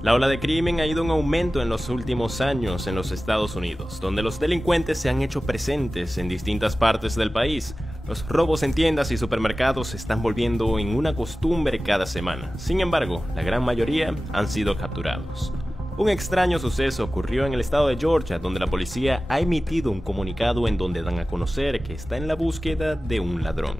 La ola de crimen ha ido en aumento en los últimos años en los Estados Unidos, donde los delincuentes se han hecho presentes en distintas partes del país. Los robos en tiendas y supermercados se están volviendo en una costumbre cada semana. Sin embargo, la gran mayoría han sido capturados. Un extraño suceso ocurrió en el estado de Georgia, donde la policía ha emitido un comunicado en donde dan a conocer que está en la búsqueda de un ladrón.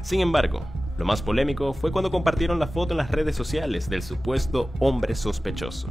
Sin embargo, lo más polémico fue cuando compartieron la foto en las redes sociales del supuesto hombre sospechoso.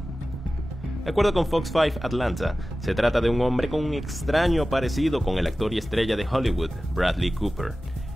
De acuerdo con Fox 5 Atlanta, se trata de un hombre con un extraño parecido con el actor y estrella de Hollywood, Bradley Cooper.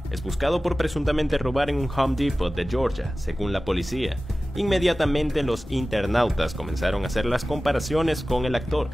Es buscado por presuntamente robar en un Home Depot de Georgia, según la policía. Inmediatamente los internautas comenzaron a hacer las comparaciones con el actor.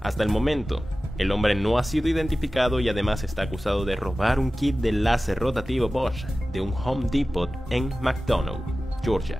Hasta el momento, el hombre no ha sido identificado y además está acusado de robar un kit de láser rotativo Bosch de un Home Depot en McDonough, Georgia.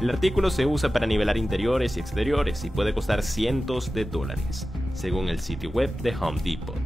El artículo se usa para nivelar interiores y exteriores y puede costar cientos de dólares, según el sitio web de Home Depot.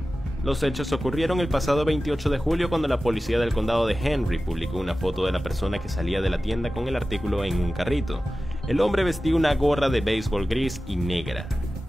Los hechos ocurrieron el pasado 28 de julio cuando la policía del condado de Henry publicó una foto de la persona que salía de la tienda con el artículo en un carrito. El hombre vestía una gorra de béisbol gris y negra,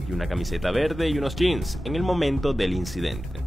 y una camiseta verde y unos jeans en el momento del incidente.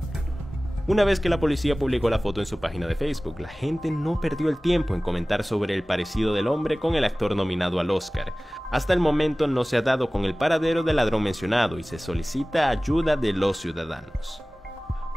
Una vez que la policía publicó la foto en su página de Facebook, la gente no perdió el tiempo en comentar sobre el parecido del hombre con el actor nominado al Oscar. Hasta el momento no se ha dado con el paradero del ladrón mencionado y se solicita ayuda de los ciudadanos.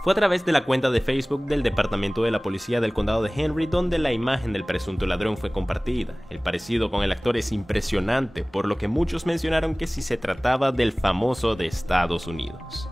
Fue a través de la cuenta de Facebook del Departamento de la Policía del Condado de Henry donde la imagen del presunto ladrón fue compartida. El parecido con el actor es impresionante, por lo que muchos mencionaron que si se trataba del famoso de Estados Unidos.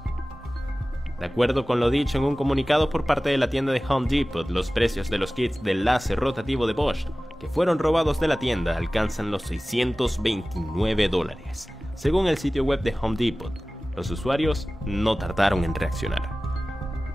De acuerdo con lo dicho en un comunicado por parte de la tienda de Home Depot, los precios de los kits de láser rotativo de Bosch que fueron robados de la tienda alcanzan los 629 dólares. Según el sitio web de Home Depot, los usuarios no tardaron en reaccionar.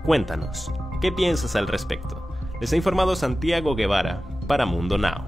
Cuéntanos, ¿qué piensas al respecto? Les ha informado Santiago Guevara para Mundo Now.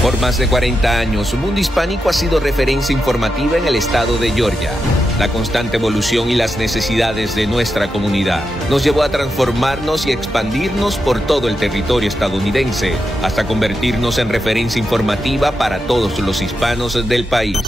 Por más de 40 años, Mundo Hispánico ha sido referencia informativa en el estado de Georgia. La constante evolución y las necesidades de nuestra comunidad nos llevó a transformarnos y expandirnos por todo el territorio estadounidense, hasta convertirnos en referencia informativa para todos los hispanos del país.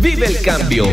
¡Vive el cambio!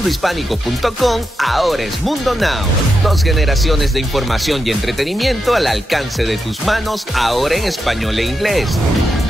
mundohispánico.com ahora es Mundo Now. Dos generaciones de información y entretenimiento al alcance de tus manos, ahora en español e inglés.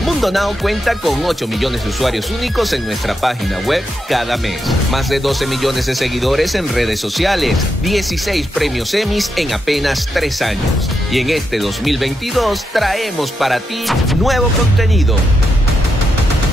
Mundo Now cuenta con 8 millones de usuarios únicos en nuestra página web cada mes. Más de 12 millones de seguidores en redes sociales. 16 premios Emmys en apenas 3 años. Y en este 2022 traemos para ti nuevo contenido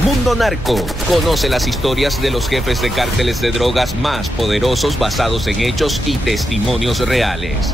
Mundo Narco. Conoce las historias de los jefes de cárteles de drogas más poderosos basados en hechos y testimonios reales.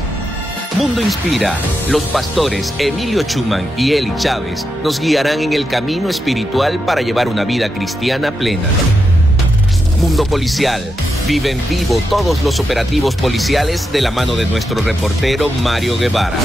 Mundo Inspira. Los pastores Emilio Chuman y Eli Chávez nos guiarán en el camino espiritual para llevar una vida cristiana plena. Mundo Policial. Viven vivo todos los operativos policiales de la mano de nuestro reportero Mario Guevara.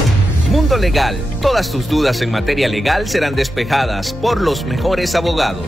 Mundo Legal. Todas tus dudas en materia legal serán despejadas por los mejores abogados.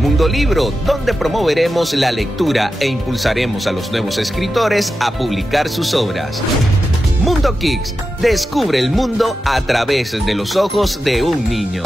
Mundo Libro, donde promoveremos la lectura e impulsaremos a los nuevos escritores a publicar sus obras. Mundo Kicks, descubre el mundo a través de los ojos de un niño.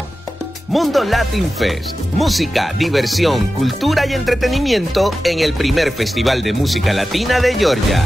Mundo Latin Fest, música, diversión, cultura y entretenimiento en el primer festival de música latina de Georgia.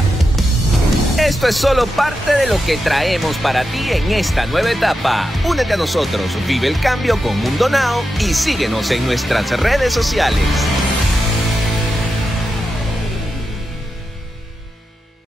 Esto es solo parte de lo que traemos para ti en esta nueva etapa. Únete a nosotros, vive el cambio con Mundo Now y síguenos en nuestras redes sociales.